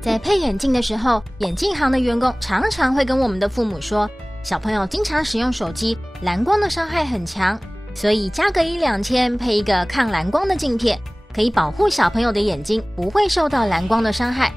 在配眼镜的时候，眼镜行的员工常常会跟我们的父母说，小朋友经常使用手机，蓝光的伤害很强，所以加个一两千配一个抗蓝光的镜片，可以保护小朋友的眼睛不会受到蓝光的伤害。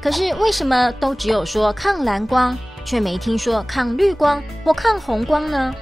可是为什么都只有说抗蓝光，却没听说抗绿光或抗红光呢？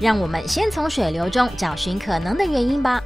让我们先从水流中找寻可能的原因吧。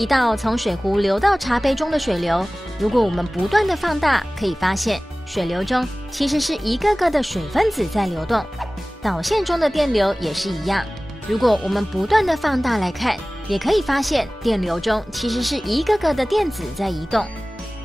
一道从水壶流到茶杯中的水流，如果我们不断的放大，可以发现水流中其实是一个个的水分子在流动。导线中的电流也是一样，如果我们不断的放大来看，也可以发现电流中其实是一个个的电子在移动。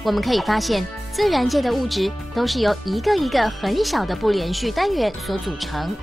我们可以发现，自然界的物质都是由一个一个很小的不连续单元所组成。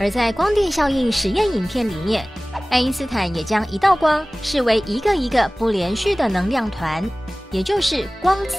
而在光电效应实验影片里面，爱因斯坦也将一道光视为一个一个不连续的能量团，也就是光子。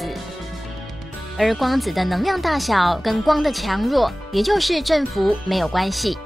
而光子的能量大小跟光的强弱，也就是振幅没有关系。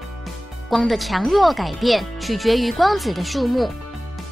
光的强弱改变取决于光子的数目，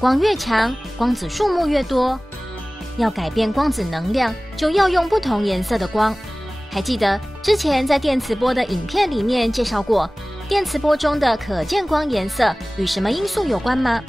光越强，光子数目越多。要改变光子能量，就要用不同颜色的光。还记得之前在电磁波的影片里面介绍过？电磁波中的可见光颜色与什么因素有关吗？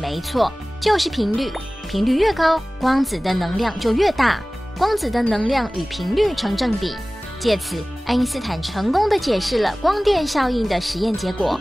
没错，就是频率。频率越高，光子的能量就越大。光子的能量与频率成正比。借此，爱因斯坦成功的解释了光电效应的实验结果。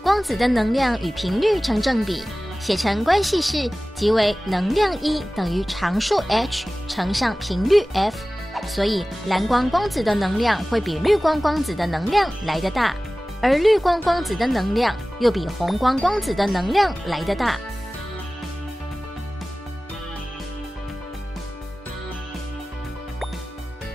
光子的能量与频率成正比，写成关系式，即为能量一等于常数 h 乘上频率 f。所以，蓝光光子的能量会比绿光光子的能量来得大，而绿光光子的能量又比红光光子的能量来得大。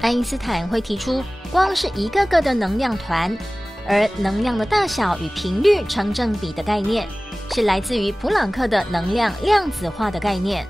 爱因斯坦会提出，光是一个个的能量团，而能量的大小与频率成正比的概念。是来自于普朗克的能量量子化的概念。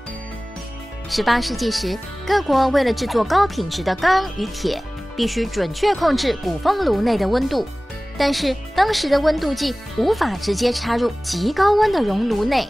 十八世纪时，各国为了制作高品质的钢与铁，必须准确控制鼓风炉内的温度。但是当时的温度计无法直接插入极高温的熔炉内。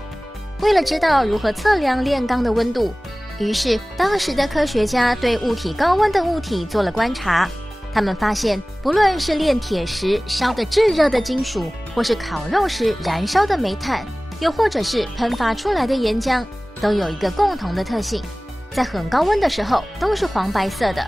为了知道如何测量炼钢的温度，于是当时的科学家对物体高温的物体做了观察。他们发现，不论是炼铁时烧的炙热的金属，或是烤肉时燃烧的煤炭，又或者是喷发出来的岩浆，都有一个共同的特性：在很高温的时候都是黄白色的，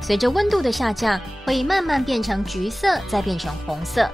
随着温度的下降，会慢慢变成橘色，再变成红色。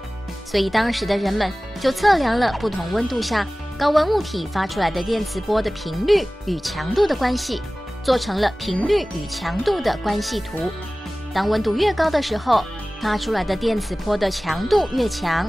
所以当时的人们就测量了不同温度下高温物体发出来的电磁波的频率与强度的关系，做成了频率与强度的关系图。当温度越高的时候，发出来的电磁波的强度越强，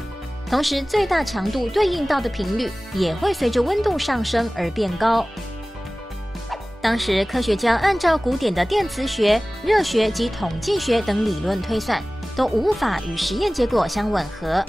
同时最大强度对应到的频率也会随着温度上升而变高。当时科学家按照古典的电磁学、热学及统计学等理论推算，都无法与实验结果相吻合。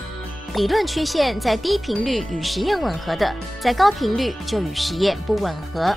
理论曲线在低频率与实验吻合的，在高频率就与实验不吻合。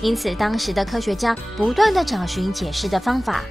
因此，当时的科学家不断的找寻解释的方法。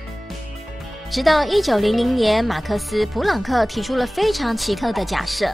直到一九零零年，马克思·普朗克提出了非常奇特的假设，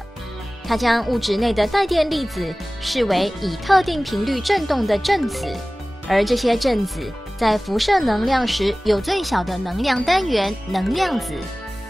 他将物质内的带电粒子视为以特定频率振动的振子，而这些振子在辐射能量时有最小的能量单元能量子，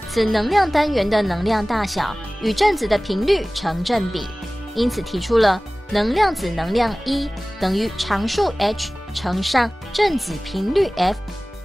此能量单元的能量大小与振子的频率成正比，因此提出了能量子能量一等于常数 h 乘上振子频率 f。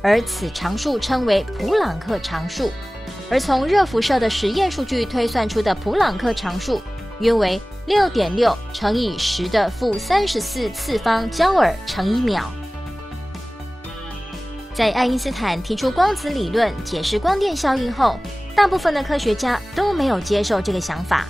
而此常数称为普朗克常数，而从热辐射的实验数据推算出的普朗克常数约为六点六乘以十的负三十四次方焦耳乘以秒。在爱因斯坦提出光子理论解释光电效应后，大部分的科学家都没有接受这个想法。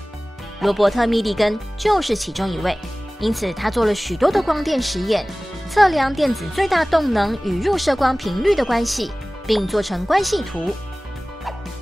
罗伯特·密利根就是其中一位，因此他做了许多的光电实验。测量电子最大动能与入射光频率的关系，并做成关系图。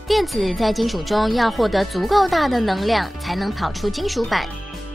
电子在金属中要获得足够大的能量，才能跑出金属板。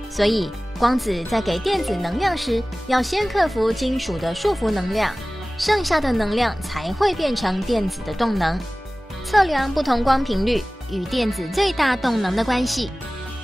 所以，光子在给电子能量时，要先克服金属的束缚能量，剩下的能量才会变成电子的动能。测量不同光频率与电子最大动能的关系。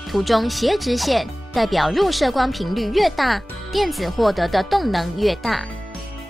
图中斜直线代表入射光频率越大，电子获得的动能越大。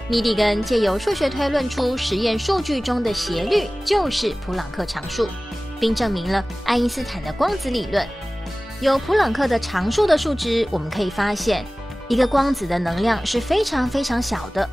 密蒂根借由数学推论出实验数据中的斜率就是普朗克常数，并证明了爱因斯坦的光子理论。有普朗克的常数的数值，我们可以发现一个光子的能量是非常非常小的，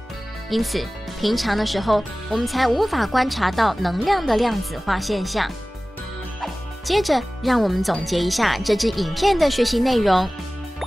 因此平常的时候我们才无法观察到能量的量子化现象。接着，让我们总结一下这支影片的学习内容。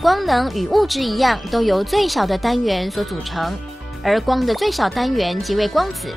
光能与物质一样，都由最小的单元所组成，而光的最小单元即为光子。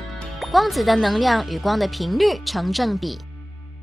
光子的能量与光的频率成正比，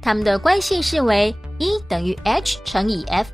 它们的关系是为一等于 h 乘以 f，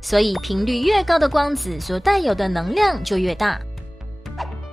所以频率越高的光子所带有的能量就越大。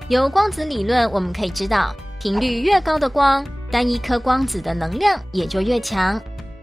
由光子理论，我们可以知道，频率越高的光，单一颗光子的能量也就越强。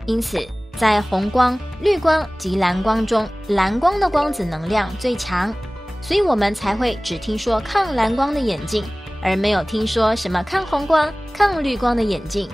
因此。在红光、绿光及蓝光中，蓝光的光子能量最强，所以我们才会只听说抗蓝光的眼镜，而没有听说什么抗红光、抗绿光的眼镜。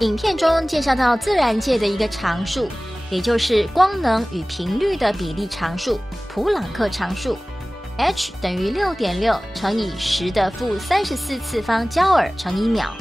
影片中介绍到自然界的一个常数，也就是光能与频率的比例常数——普朗克常数，h 等于六点六乘以十的负三十四次方焦耳乘以秒。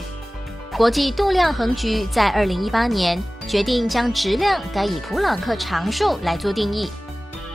国际度量衡局在二零一八年决定将质量改以普朗克常数来做定义，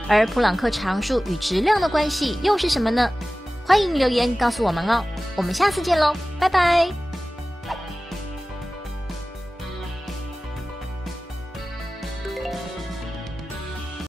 而普朗克常数与质量的关系又是什么呢？欢迎留言告诉我们哦！我们下次见喽，拜拜。